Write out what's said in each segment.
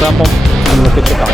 темпом Микичака.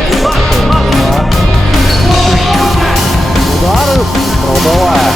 Удар пробиває.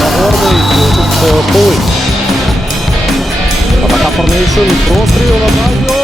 Нагорний тут Пулик. Атака Форнейшн, простріл на дальню.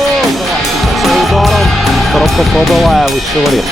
Завершиться ударом. Коробка пробиває вище воріт.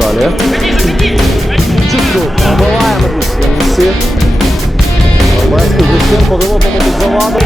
Далі. Чутку пробиває на місці. Олеський Зиченко вилопами під заваду.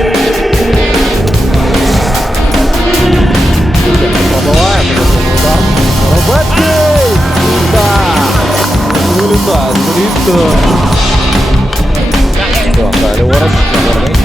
Пробиває, потім удар. Робецький! Так! Вилітає з воріт. Так, далі Орес, Нагорний.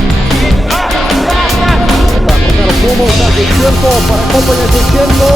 Так, тепер помилка Дяченко, перехоплення Дяченко.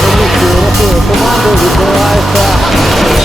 Комісію рятує команду, відбувається.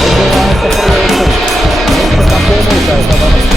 Відбувається проєкт. Така помилка, яка зараз.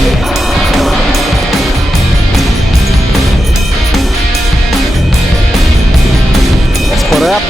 Вперед,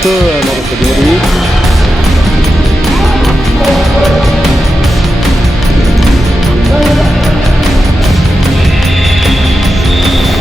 може поділити.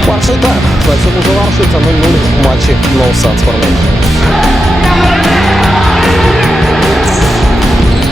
Перший тайм. На цьому завершується 0-0 в матчі No Sense Formation.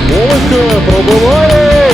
Волик пробиває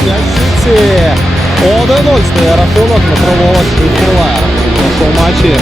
м'яч 1-0 стає рахунок. Дмитро Волик відкриває рахунок матчі.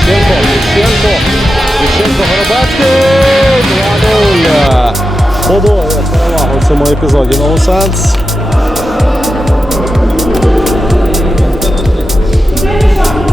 Помилка Дяченко, Дяченко, Дяченко Горобецький, 2-0. Подвоює перевагу в цьому епізоді Новосенс.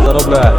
Заробляє.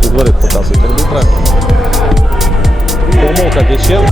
Підворить показує арбітра. Помилка Дяченко.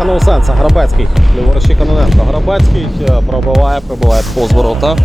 Контратака Ноусенса. Грабецький. Ліворучі Каноненко. Грабецький е, пробиває, пробиває повз ворота.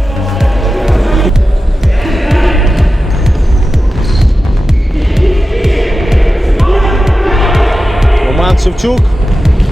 Момент Шевчук.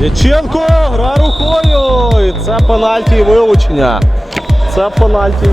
Яченко гра рукою. І це пенальті вилучення. Це пенальті.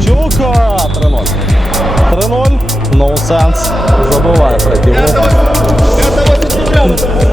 Шевчук 3-0. 3-0. No sense. Забиває третій гол.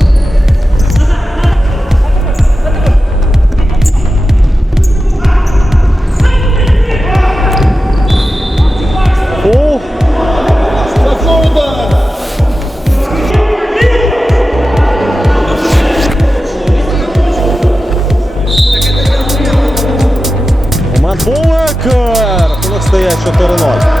4-0.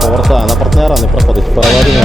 Повертає на партнера, не проходить переведення.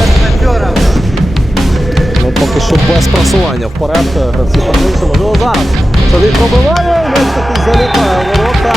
Поки що без просування вперед. Гравці подивилися, можливо зараз. Собі пробиває, таки залітає ворота.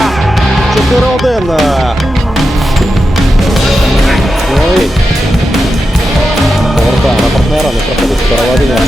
4-1. Ну і на партнера, не проходить переведення.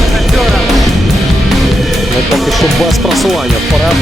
Поки що без просування вперед.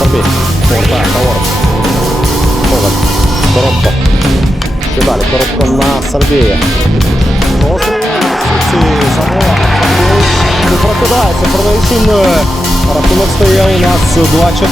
Е, Сарбій. Повертає, праворуч. Коваль. Коробко. Ще далі. Коробко на Сарбія. Ці замова. Не прокидається. Форнейшн. Е, Рахунок стає у нас 2-4.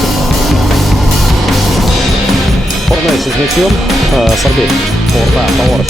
Форнейшн з м'ячем. Е, Сарбій. Повертає, праворуч.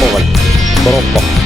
Коваль. Коробко.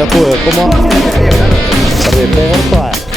Рятує команду. Повертає.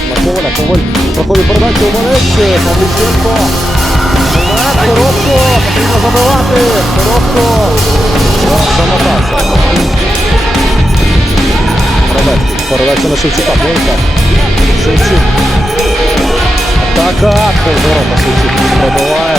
На Коваля. Коваль проходить передачу у Малець. Павліченко. Коробко. Потрібно забивати. Коробко. Замотався. Рабецький. Передача на Шевчука. Бойка. Шевчук. Атака. Поворота Шевчук. Пробиває.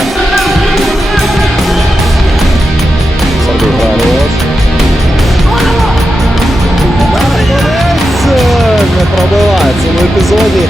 Цьому епізоді.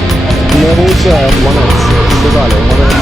Не влучає Монець. Що далі? Монець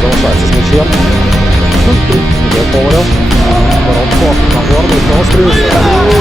залишається з м'ячем. Є Ковалев. Коробко на постріл. Сергій.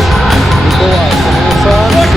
Відбувається. Ну, шанс.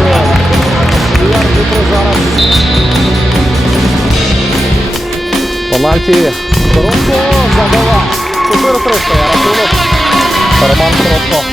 І арбітри зараз. Пенальті. Коробко забиває. 4-3 стає рахунок. Роман Коробко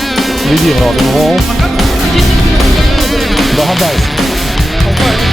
відіграв гол. Догадайся.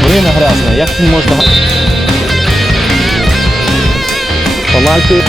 Время грязне, як можна. Пенальті.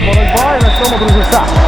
Боротьба і на цьому, друзі, все.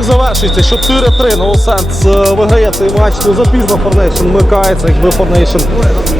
Поєдинок завершується 4-3. Ноусенс виграє цей матч. Ну, запізно Форнейшн вмикається, якби Форнейшн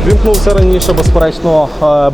вімкнувся раніше, безперечно. е,